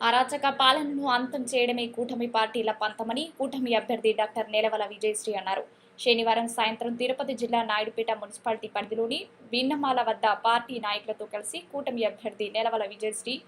అరాచక పాలనను అంతం చేయడమే కూటమి పార్టీల పంతమని కూటమి అభ్యర్థి డాక్టర్ నేలవల విజయశ్రీ అన్నారు. శనివారం సాయంత్రం తిరుపతి జిల్లా నాయుడుపేట మున్సిపాలిటీ పరిధిలోని భిన్నమాల వద్ద పార్టీ నాయకులతో కలిసి కూటమి అభ్యర్థి నేలవల విజయశ్రీ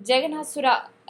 జగనాసుర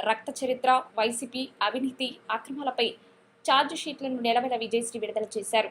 రక్త చరిత్ర వైసీపీ అవినీతి అక్రమాలపై ఛార్జ్ షీట్లను విజయశ్రీ విడుదల చేశారు.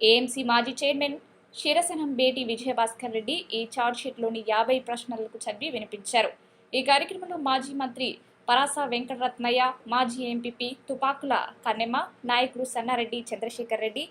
ఏఎంసీ మాజీ చైర్మన్ శిరసనం బేటి విజయభాస్కర్ రెడ్డి ఈ ఛార్జ్షీట్లోని యాభై ప్రశ్నలకు చదివి వినిపించారు. ఈ కార్యక్రమంలో మాజీ మంత్రి పరాస వెంకటరత్నయ్య మాజీ ఎంపీపీ తుపాకుల కన్నెమ్మ నాయకులు సన్నారెడ్డి చంద్రశేఖర్ రెడ్డి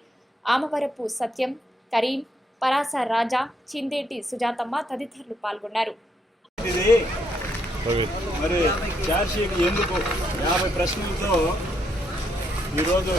ఆమవరపు సత్యం కరీం పరాస రాజా చిందేటి సుజాతమ్మ తదితరులు పాల్గొన్నారు మరి ఛార్జ్ షీట్ ఎందుకు యాభై ప్రశ్నలతో ఈరోజు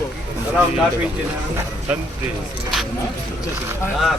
కాపీ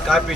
కాపీ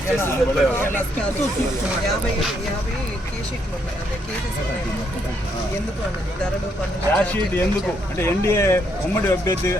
కాదు షీట్ ఎందుకు? అంటే ఎన్డీఏ ఉమ్మడి అభ్యర్థి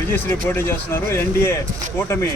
విజయశ్రీ పోటీ చేస్తున్నారు. ఎన్డీఏ కూటమి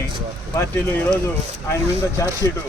పార్టీలు ఈరోజు ఆయన మీద ఛార్జ్ షీటు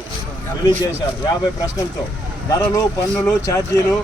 రిలీజ్ చేశారు. యాభై ప్రశ్నలతో. ధరలు పన్నులు ఛార్జీలు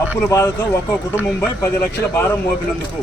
అప్పుల బాధతో ఒక్కో కుటుంబంపై పది లక్షల భారం మోపినందుకు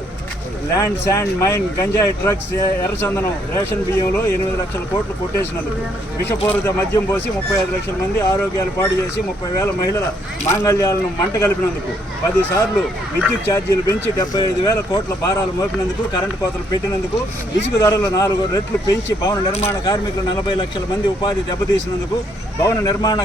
ల్యాండ్ శాండ్ మైన్ గంజాయి డ్రగ్స్ ఎర్రచందనం రేషన్ బియ్యంలో ఎనిమిది లక్షల కోట్లు కొట్టేసినందుకు విషపూరిత మద్యం పోసి ముప్పై ఐదు లక్షల మంది ఆరోగ్యాలు పాడు చేసి ముప్పై వేల మహిళల మాంగళ్యాలను మంట కలిపినందుకు పదిసార్లు విద్యుత్ ఛార్జీలు పెంచి డెబ్బై ఐదు వేల కోట్ల భారాలు మోపినందుకు కరెంటు కోతలు పెట్టినందుకు ఇసుక ధరలు నాలుగు రెట్లు పెంచి భవన నిర్మాణ కార్మికులు నలభై లక్షల మంది ఉపాధి దెబ్బతీసినందుకు భవన నిర్మాణ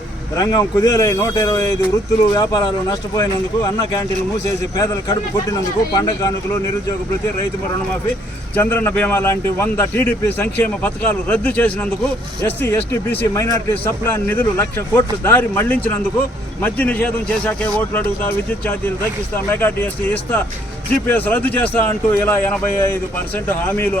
రంగం కుదేలై నూట ఇరవై ఐదు వృత్తులు వ్యాపారాలు నష్టపోయినందుకు అన్న క్యాంటీన్లు మూసేసి పేదలు కడుపు కొట్టినందుకు పండగ కానుకలు నిరుద్యోగ భృతి రైతు రుణమాఫీ చంద్రన్న బీమా లాంటి వంద టీడీపీ సంక్షేమ పథకాలు రద్దు చేసినందుకు SC ST BC minority subplan నిధులు లక్ష కోట్లు దారి మళ్ళించినందుకు మద్య నిషేధం చేశాకే ఓట్లు అడుగుతా విద్యుత్ ఛార్జీలు తగ్గిస్తా మెగా టీఎస్సీ ఇస్తా జీపీఎస్ రద్దు చేస్తా అంటూ ఇలా ఎనభై ఐదు పర్సెంట్ హామీలు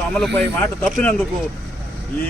అమలుపై మాట తప్పినందుకు ఈ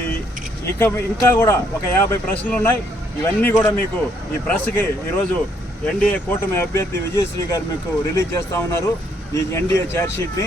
ఇంకా ఇంకా కూడా ఒక యాభై ప్రశ్నలు ఉన్నాయి. ఇవన్నీ కూడా మీకు ఈ ప్రెస్కి ఈరోజు ఎన్డీఏ కూటమి అభ్యర్థి విజయశ్రీ గారు మీకు రిలీజ్ చేస్తా ఉన్నారు. ఈ ఎన్డీఏ చార్జ్షీట్ని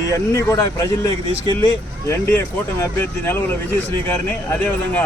ఇవన్నీ కూడా ప్రజల్లోకి తీసుకెళ్ళి ఎన్డీఏ కూటమి అభ్యర్థి నెలవుల విజయశ్రీ గారిని అదేవిధంగా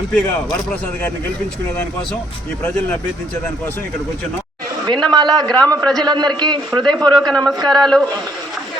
ఎంపీగా వరప్రసాద్ గారిని గెలిపించుకునే దానికోసం ఈ ప్రజల్ని అభ్యర్థించే దానికోసం ఇక్కడికి వచ్చిన్నాం. విన్నమాల గ్రామ ప్రజలందరికీ హృదయపూర్వక నమస్కారాలు.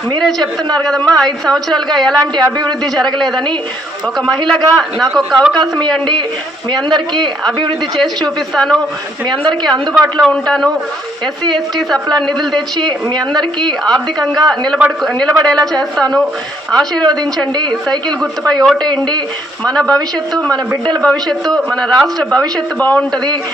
మీరే చెప్తున్నారు కదమ్మా ఐదు సంవత్సరాలుగా ఎలాంటి అభివృద్ధి జరగలేదని. ఒక మహిళగా నాకు ఒక అవకాశం ఇవ్వండి మీ అందరికీ అభివృద్ధి చేసి చూపిస్తాను. మీ అందరికీ అందుబాటులో ఉంటాను. ఎస్సీ ఎస్టీ సప్లా నిధులు తెచ్చి మీ అందరికీ ఆర్థికంగా నిలబడు నిలబడేలా చేస్తాను. ఆశీర్వదించండి. సైకిల్ గుర్తుపై ఓటేయండి. మన భవిష్యత్తు మన బిడ్డల భవిష్యత్తు మన రాష్ట్ర భవిష్యత్తు బాగుంటుంది.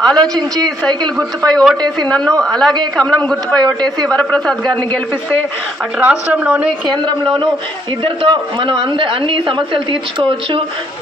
ఆలోచించి సైకిల్ గుర్తుపై ఓటేసి నన్ను అలాగే కమలం గుర్తుపై ఓటేసి వరప్రసాద్ గారిని గెలిపిస్తే అటు రాష్ట్రంలోను కేంద్రంలోను ఇద్దరితో మనం అంద అన్ని సమస్యలు తీర్చుకోవచ్చు.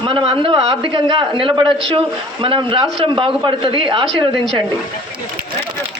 మనం అందరూ ఆర్థికంగా నిలబడచ్చు. మనం రాష్ట్రం బాగుపడుతుంది. ఆశీర్వదించండి.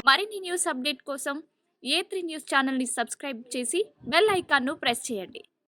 మరిన్ని న్యూస్ అప్డేట్ కోసం ఏ త్రీ న్యూస్ ఛానల్ని సబ్స్క్రైబ్ చేసి బెల్ ఐకాన్ను ప్రెస్ చేయండి.